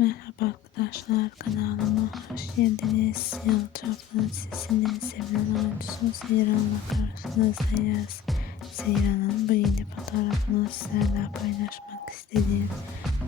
Merhaba arkadaşlar kanalıma hoş geldiniz. Yalçap'ın sesinin sevilen oyuncusu Seyran'la karşınızdayız. Seyran'ın bu yeni fotoğrafını sizlerle paylaşmak istedim.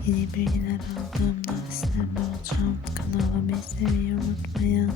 Yeni bilgiler aldığımda sizlerle olacağım. Kanalımı izlemeyi unutmayın.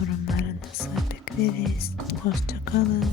Yorumlarınızı bekleriz. Hoşçakalın.